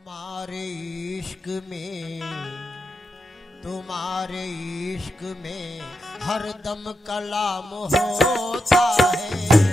तुम्हारे इश्क में तुम्हारे इश्क में हर दम कलाम होता है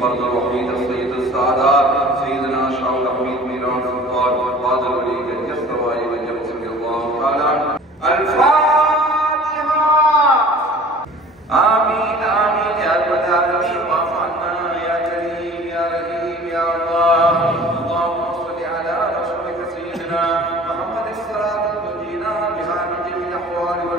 وارض الوحيد الصيام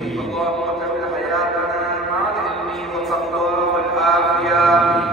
اللهم اللهم حياتنا مع مع العلم والصبر والعافية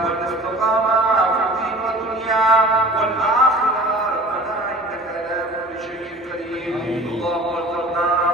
والاستقامة في الدين والدنيا والآخرة ربنا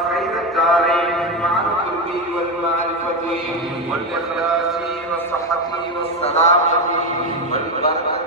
خير والمعرفة والإخلاص والصحة والسلامة والبركة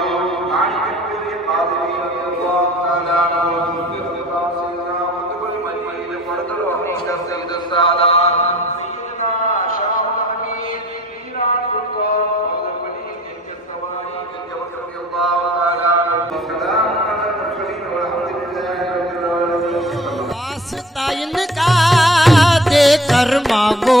તુરો હમે ગરજી દસતા આલા સીદના શાહ પરમીર હિરા સુરકો બળ બની કે સવારી ગજવરિયલ્લાહ ખદમ વસલામ અલહમદ લિલ્લાહ રબલ આલમ પાસ તયન કા દેખર માંગો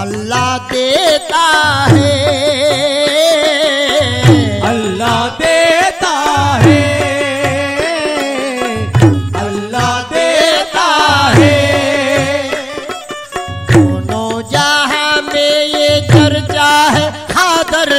અલ્લાહ કે તાહે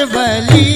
बली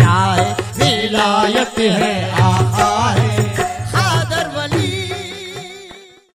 राय विलायत है आप